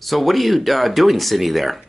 So what are you uh, doing, Cindy? There?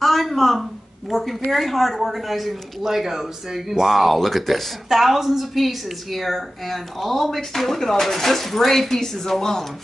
I'm um, working very hard organizing Legos. So you can Wow! see Look at this. thousands of pieces here, and all mixed together. Look at all those, just gray pieces alone,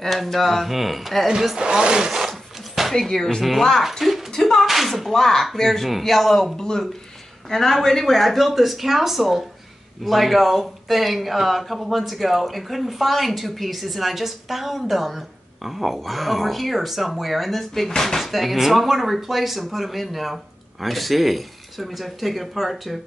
and uh, Mm-hmm. and just all these figures, black. Two two boxes of black. There's Mm-hmm. yellow, blue, and I anyway. I built this castle. Mm-hmm. Lego thing uh, a couple months ago and couldn't find two pieces, and I just found them Oh wow! over here somewhere in this big huge thing, and so I want to replace them, put them in now. I see. So it means I have to take it apart to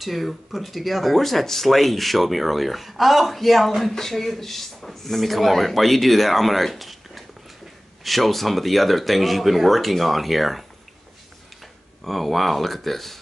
to put it together. Where's that sleigh you showed me earlier? Oh yeah, let me show you the. Let me come over. While you do that, I'm gonna show some of the other things you've been Oh, yeah. working on here. Oh wow! Look at this.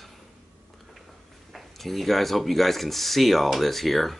Can you guys? Hope you guys can see all this here.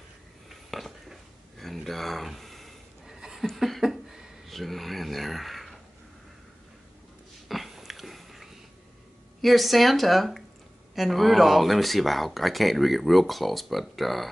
And uh, zoom in there. Here's Santa and Rudolph. Oh, let me see about. I can't really get real close, but uh,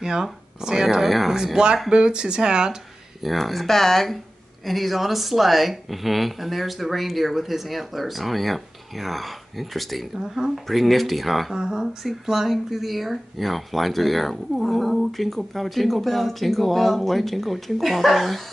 yeah, Oh, Santa. yeah, yeah, his yeah. black boots, his hat, yeah. his bag, and he's on a sleigh. Mm-hmm. And there's the reindeer with his antlers. Oh yeah, yeah. Interesting. Uh-huh. Pretty nifty, huh? Uh huh. See, flying through the air. Yeah, flying through the air. Ooh, jingle bell, jingle, Jingle bell, bell, jingle, jingle all bell, the way, jingle, jingle all the way.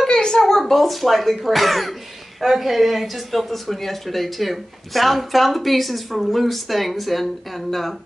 Okay, so we're both slightly crazy. Okay, I just built this one yesterday too. Found found the pieces from loose things, and and uh,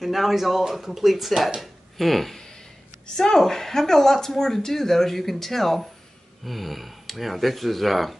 and now he's all a complete set. Hmm. So I've got lots more to do, though, as you can tell. Hmm. Yeah, this is uh,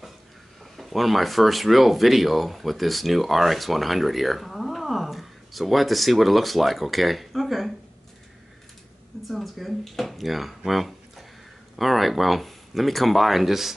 one of my first real video with this new RX 100 here. Ah, So we'll have to see what it looks like, okay? okay. That sounds good. Yeah, well, all right, well, let me come by and just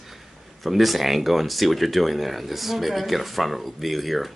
from this angle and see what you're doing there and just maybe get a front view here.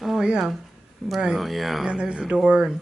Oh yeah, right. Oh, yeah, Yeah, there's yeah. the door, and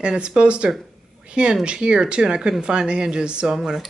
and it's supposed to hinge here too, and I couldn't find the hinges, so I'm gonna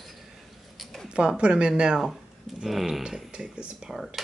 put them in now. Hmm. Take, take this apart.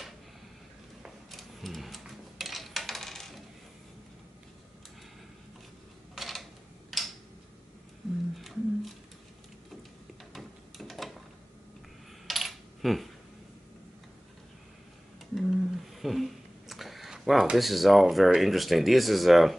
Wow, this is all very interesting. This is uh,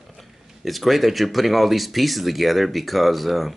it's great that you're putting all these pieces together because uh,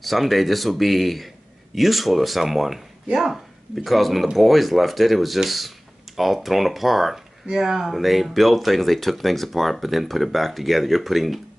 someday this will be useful to someone. Yeah. Because when the boys left it, it was just all thrown apart. Yeah. When they build things, they took things apart, but then put it back together. You're putting,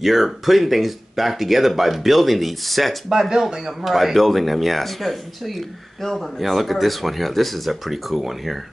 you're putting things back together by building these sets, by building them, right? by building them. Yes. Because until you build them, Yeah. Look at this one here. This is a pretty cool one here.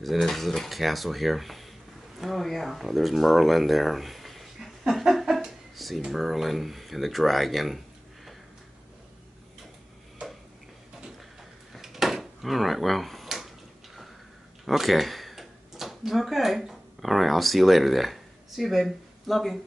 Isn't it this little castle here? Oh yeah. Oh, there's Merlin there. See Merlin and the dragon. All right, well. Okay. Okay. All right, I'll see you later there. See you, babe. Love you.